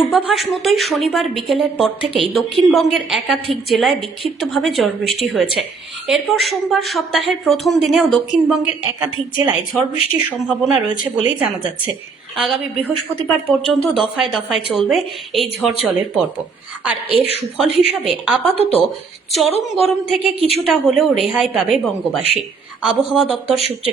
পূর্বাভাস মতোই শনিবার বিকেলের পর থেকেই দক্ষিণবঙ্গের একাধিক জেলায় বিক্ষিপ্তভাবে ঝড় বৃষ্টি হয়েছে। এরপর সোমবার সপ্তাহের প্রথম দিনেও দক্ষিণবঙ্গের একাধিক জেলায় ঝড় বৃষ্টির সম্ভাবনা রয়েছে বলেই জানা যাচ্ছে। আগামী বৃহস্পতিবার পর্যন্ত দফায় দফায় চলবে এই ঝড় জলের পর্ব। আর এর সুফল হিসাবে আপাতত চরম গরম থেকে কিছুটা হলেও রেহাই পাবে বঙ্গবাসী। আবহাওয়া দপ্তর সূত্রে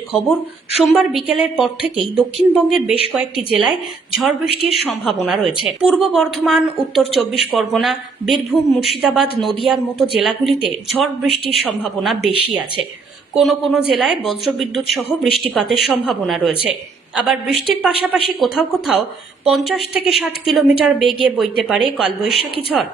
খবর, সোমবার বিকেলের পর থেকেই দক্ষিণবঙ্গের বেশ কয়েকটি জেলায় ঝড় বৃষ্টির সম্ভাবনা রয়েছে। পূর্ব বর্ধমান, উত্তর চব্বিশ পরগনা, বীরভূম, মুর্শিদাবাদ, নদিয়ার মতো জেলাগুলিতে ঝড় বৃষ্টির সম্ভাবনা বেশি আছে। কোনো কোনো জেলায় বজ্রবিদ্যুৎ সহ বৃষ্টিপাতের সম্ভাবনা রয়েছে। আবার বৃষ্টির পাশাপাশি কোথাও কোথাও পঞ্চাশ থেকে ষাট কিলোমিটার বেগে বইতে পারে কালবৈশাখী ঝড়।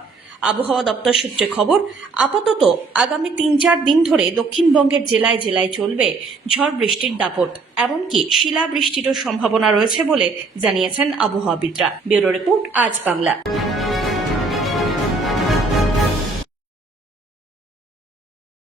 আবহাওয়া দপ্তর সূত্রে খবর, আপাতত আগামী তিন চার দিন ধরে দক্ষিণবঙ্গের জেলায় জেলায় চলবে ঝড় বৃষ্টির দাপট। এমনকি শিলা বৃষ্টিরও সম্ভাবনা রয়েছে বলে জানিয়েছেন আবহাওয়াবিদরা। ব্যুরো রিপোর্ট, আজ বাংলা।